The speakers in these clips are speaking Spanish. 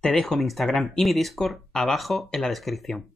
Te dejo mi Instagram y mi Discord abajo en la descripción.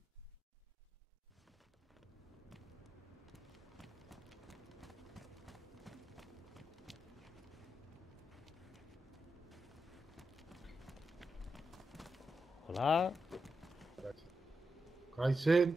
Hola. Kaiser.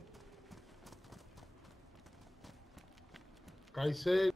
Kaiser.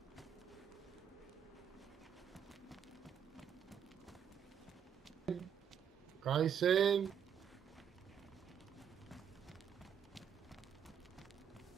Kaiser.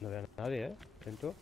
No veo a nadie, ¿eh? ¿Dentro?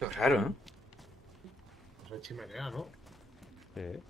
Qué raro, ¿no? Pues hay chimenea, ¿no? Sí.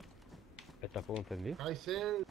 Está fuego encendido. Kaiser.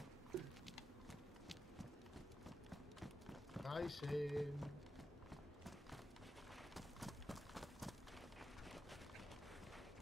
Kaiser.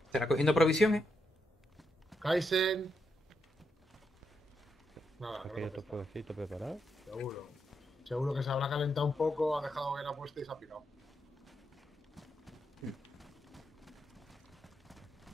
¿Estará cogiendo provisiones? Kaiser. Nada, fueguecito preparado. seguro. Seguro que se habrá calentado un poco, ha dejado hoguera puesta y se ha pirado.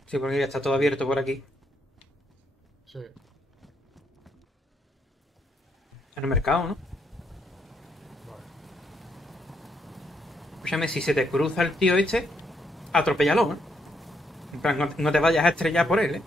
Sí, porque ya está todo abierto por aquí. Sí. En el mercado, ¿no? Vale. Escúchame, si se te cruza el tío este, atropéllalo, ¿eh? En plan, no, no te vayas a estrellar por él, ¿eh?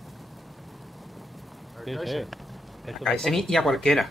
Sí, ver, sí. A Kaisen y, a cualquiera.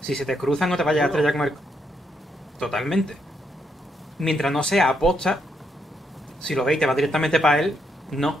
Si se te cruzan, no te vayas a estrellar con el... Totalmente. Mientras no sea aposta, si lo veis te va directamente para él, no.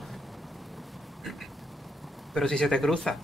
Pero si se te cruza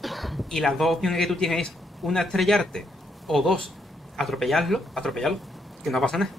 y las dos opciones que tú tienes es una estrellarte o dos atropellarlo, atropellarlo, que no pasa nada.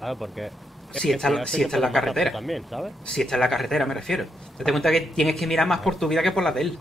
Ah, porque. Si es está- si te está en la carretera. También, ¿sabes? Si está en la carretera, me refiero. Date cuenta que tienes que mirar más por tu vida que por la de él.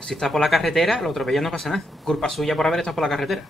Si está por la carretera, lo atropella no pasa nada. Culpa suya por haber estado por la carretera.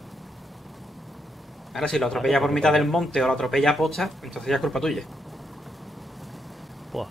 Ahora, si lo atropella por mitad del monte o lo atropella a posta, entonces ya es culpa tuya. Buah.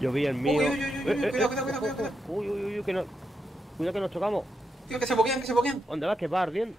Yo vi el mío. uy, uy, uy, uy, Eh, eh, cuidado, eh, cuidado, cuidado, cuidado. ojo. Uy, uy, uy, uy, que no. Cuidado que nos chocamos. Tío, que se boquean, que se boquean. ¿Dónde vas? Que va ardiendo.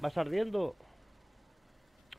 Vas ardiendo.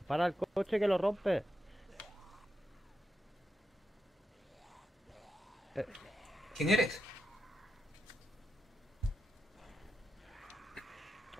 Para el coche que lo rompe. ¿Quién eres?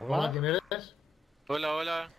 Hola, ¿quién eres? Hola, hola.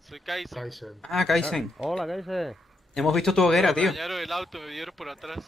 Soy. Kaiser. Ah, Kaisen. Hola, ¿qué dices? Hemos visto tu hoguera, Me tío. dañaron el auto, me dieron por atrás.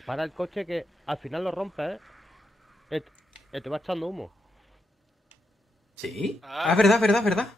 Para el coche que al final lo rompe, ¿eh? Eh, eh, te va echando humo. ¿Sí? Ah. Ah, es verdad, es verdad, es verdad.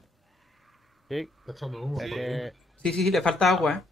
Sí, Está echando humo. Sí. que, Sí, sí, sí, le falta agua, ¿eh?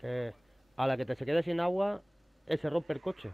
que a la que te se quede sin agua, eh, se rompe el coche.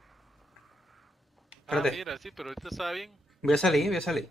Ah, Espérate. mira, sí, pero ahorita está bien. Voy a salir, voy a salir.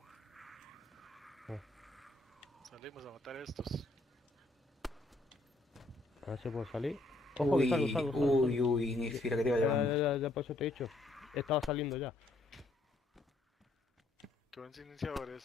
Salimos a matar a estos. A ver si puedo salir. Ojo, Uy, salgo, salgo, salgo, uy, uy, ni fira que te iba Ya, llevando. ya, ya, ya por eso te he dicho. Estaba saliendo ya. Qué buen silenciador es.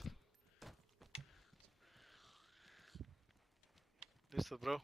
Listo, bro.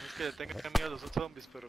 No es que le tenga miedo a los otros zombies, pero.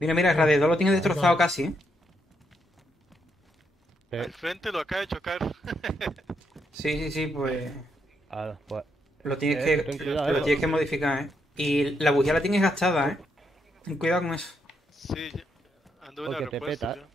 Mira, mira, el radiador lo tiene destrozado casi, ¿eh? Eh, Al frente lo acaba de chocar. Sí, sí, sí, pues... ah, pues, Lo tienes eh, que, cuidado, lo eh. tienes que modificar, ¿eh? Y la bujía la tienes gastada, ¿eh? Ten cuidado con eso. Sí, ando en Porque te peta. ya.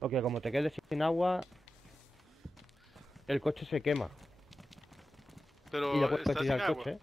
Ok, como te quedes sin agua, el coche se quema. Pero Y ya puedes está sin tirar el agua. coche. ¿eh?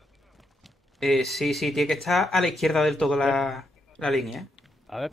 Eh, sí, sí, tiene que estar a la izquierda del todo la, la línea, ¿eh? A ver,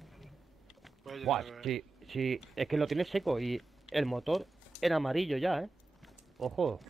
Vaya, Buah, a ver. si, si es que lo tienes seco y el motor era amarillo ya, ¿eh? Ojo,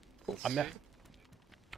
cambia,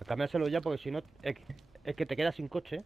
cámbiaselo ya porque si no es, que- es que te quedas sin coche. ¿eh?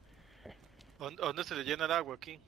¿Dónde, se le llena el agua aquí?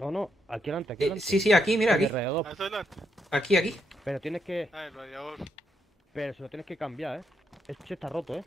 No, no, aquí adelante, aquí Eh, adelante. sí, sí, aquí, mira, aquí. Aquí, aquí. Pero tienes que, Ah, el radiador. Pero se lo tienes que cambiar, ¿eh? Este está roto, ¿eh?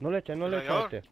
No le eches, no ¿El le eches a este.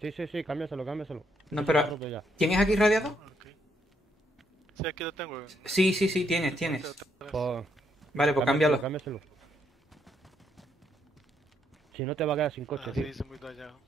Sí, sí, sí, cámbiaselo, cámbiaselo. No, Ese pero-. ¿Tienes aquí radiador? Ok. Sí, aquí lo tengo. Sí, sí, sí, tienes, tienes. Atrás. Pues, Vale, pues cámbialo. cámbiaselo. Si no te va a quedar sin coche, Ah, tío. sí, se muy dañado.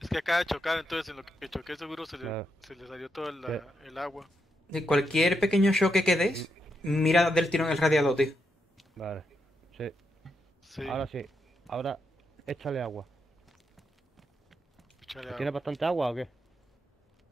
Es que acaba de chocar, entonces en lo que choqué seguro se le, Claro. se le salió todo el agua. De cualquier pequeño choque que des, mira del tirón el radiador, tío. Vale, sí. Sí, Ahora sí. Ahora échale agua. échale agua. ¿Tienes bastante agua o qué?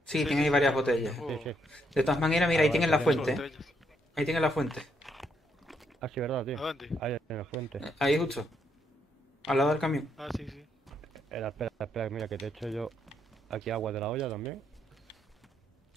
Sí, Sí, tiene ahí sí, varias sí, botellas. tengo Sí, sí. De todas maneras, mira, ahí Ah, tienes vale, la fuente. botellas. Ahí tienes la fuente. Ah, sí, verdad, tío. ¿A dónde? Ahí en la fuente. Ahí justo. Al lado del camión. Ah, sí, sí. Espera, espera, espera, mira que te echo yo aquí agua de la olla también.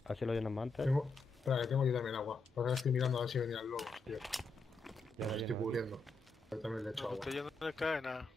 Así lo llenas más antes. Tengo... Espera, que tengo yo también agua. Ahora estoy mirando a ver si venían lobos, tío. Ya Los estoy aquí. Ahí también le agua. no le cae nada.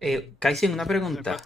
Eh, Kaisen, una pregunta.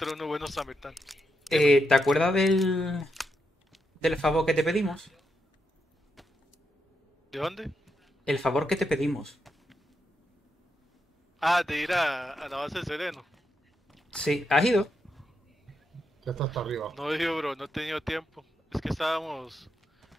Eh, ¿Te acuerdas del. del favor que te pedimos? ¿De dónde? El favor que te pedimos. Ah, de ir a, a la base de Sereno. Sí, ¿has ido? Ya está hasta arriba. No, digo, bro, no he tenido tiempo. Es que estábamos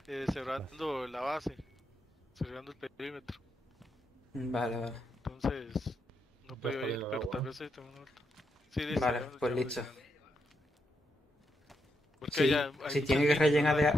eh, cerrando la base, cerrando el perímetro. Vale, vale. Entonces, no puedo ir, pero tal vez ahí tengo una vuelta. Sí, listo. Vale, ya- pues listo. Porque Sí, ya si tiene que rellenar de.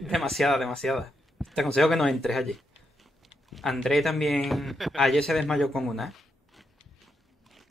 demasiada, demasiada. Te aconsejo que no entres allí. André también. Ayer se desmayó con una.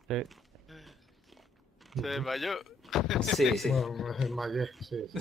¿eh? Sí. Se desmayó. Sí, sí. Bueno, es Mayé, sí, sí.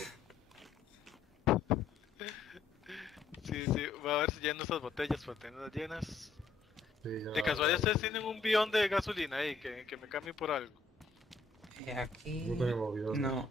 Sí, sí, voy a ver si lleno esas botellas para tenerlas llenas. sí ya- De casualidad ustedes tienen un bidón de gasolina ahí, que, que me cambien por algo. Eh, Aquí. No tenemos bidón. No.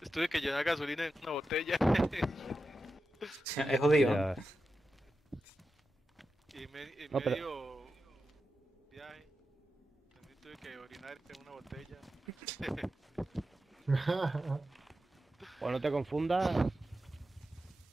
Estuve que llenar gasolina en una botella Es jodido. Ya, y, me, y No, pero- medio viaje. También tuve que orinar en una botella. O no te confundas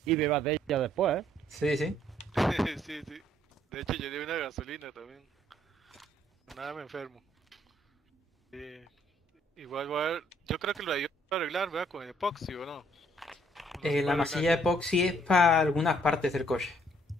y bebas de ella después, ¿eh? Sí, sí. sí, sí. De hecho, llené una gasolina también. Nada me enfermo. Eh, igual voy a ver. Yo creo que lo ayudo a arreglar, ¿verdad? Con el epoxi, ¿o no? ¿O no se Eh, la masilla epoxi es para algunas partes del coche.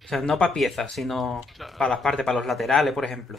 O sea, no para piezas, sino Claro. para las partes, para los laterales, por ejemplo.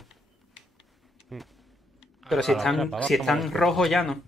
Pero si Ah, están, si están rojos ya no.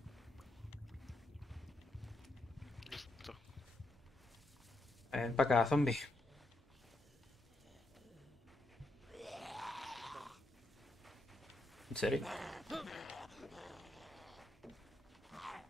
listo. Ven para acá, zombie. ¿En serio?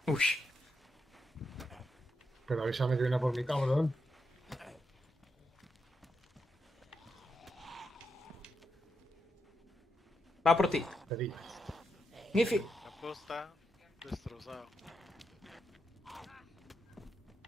Uy, Pero avísame que viene por mi cabrón. va por ti. Nifi. La posta destrozado.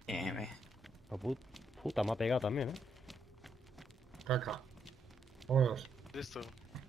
Bien, bien. Pu- Puta, me ha pegado también, ¿eh? Caca. Vámonos. Listo.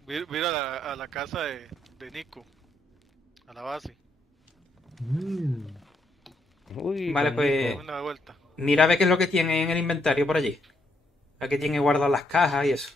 Voy, voy a ir a la, a la casa de, de Nico. A la base. Mm. Uy, Vale, pues- Nico. Una vuelta. Mira a ver qué es lo que tiene en el inventario por allí. Aquí tiene guardadas las cajas y eso.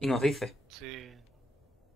Y nos dice. Sí.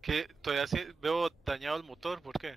Que todavía sí veo dañado el motor, ¿por qué?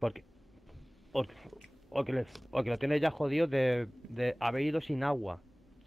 Porque, porque, o que, les- o que lo tienes ya jodido de, de haber ido sin agua.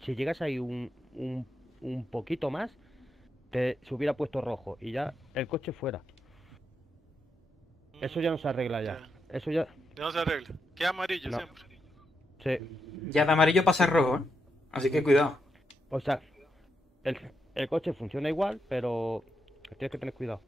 Si llegas ahí un, un, un poquito más, te, se hubiera puesto rojo y ya el coche fuera. Eso ya no se arregla ya. Eso ya, Ya no se arregla. Queda amarillo No. siempre. sí. Ya de amarillo pasa a rojo, ¿eh? Así que cuidado. O sea, el, el coche funciona igual, pero tienes que tener cuidado.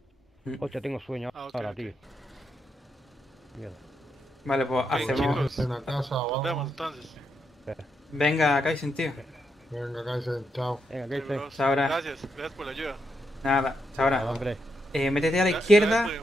Mm. Hostia, tengo sueño Ah, ok, ahora, ok. tío. Mierda. Vale, pues hacemos. chicos. En la casa, Nos vemos vamos. entonces. Venga, Kaisen, tío. Venga, Kaisen, chao. Venga, ¿qué Sí. Ahora. Gracias, gracias por la ayuda. Nada, hasta ahora. Hombre. Eh, métete a la izquierda.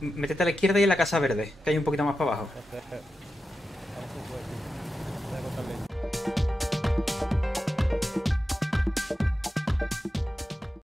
Métete a la izquierda y en la casa verde, que hay un poquito más para abajo.